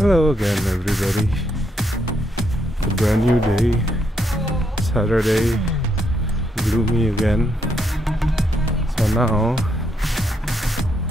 Hello again, everybody. It's a brand new day. Saturday, gloomy again. So now,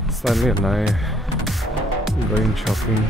Stanley and I are going shopping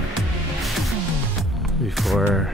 before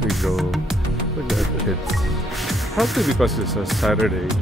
we go with the kids. Probably because it's a Saturday.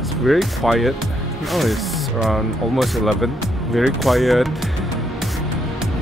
It's very quiet. Now it's around almost 11. Very quiet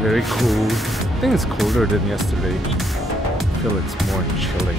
very cool. I think it's colder than yesterday. I feel it's more chilling,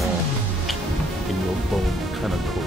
more in your bone kind of cold.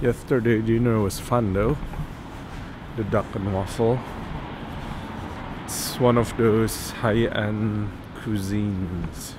Yesterday dinner was fun though. The duck and waffle. It's one of those high-end cuisines.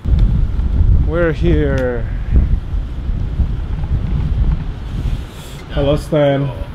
We're here Hello, Stan.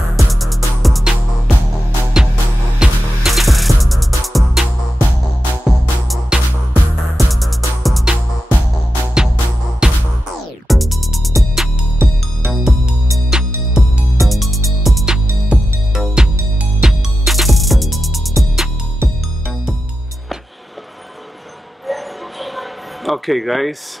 Okay guys,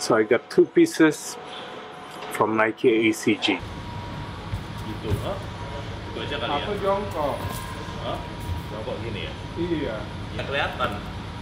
so I got two pieces from Nike ACG. gitu oh itu aja kali ya? jongkok. oh jongkok gini ya? Iya. ya kelihatan.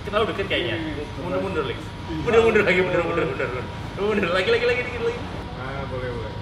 Kita udah deket kayaknya? Mundur mundur Lex mundur mundur lagi mundur mundur mundur mundur mundur lagi lagi lagi dikit lagi. Ah, boleh boleh.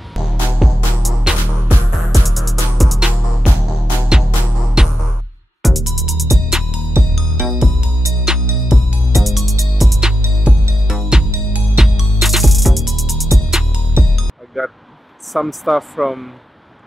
Some stuff from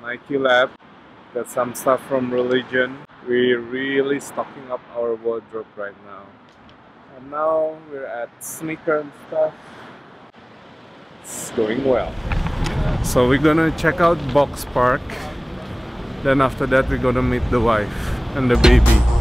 Nike Lab, got some stuff from Religion. We're really stocking up our wardrobe right now. And now we're at sneaker and stuff. It's going well. So we're gonna check out Box Park. Then after that we're gonna meet the wife and the baby.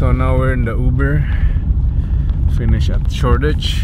So now we're in the Uber. Finish at Shoreditch.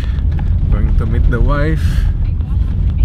Going to meet the wife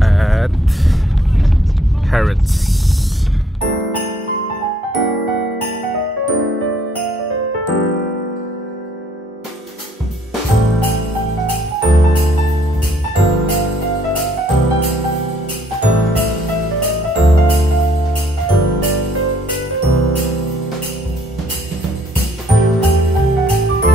at Harrods.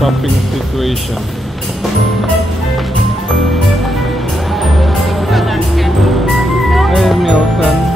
shopping situation. Hey Milton.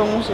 东西。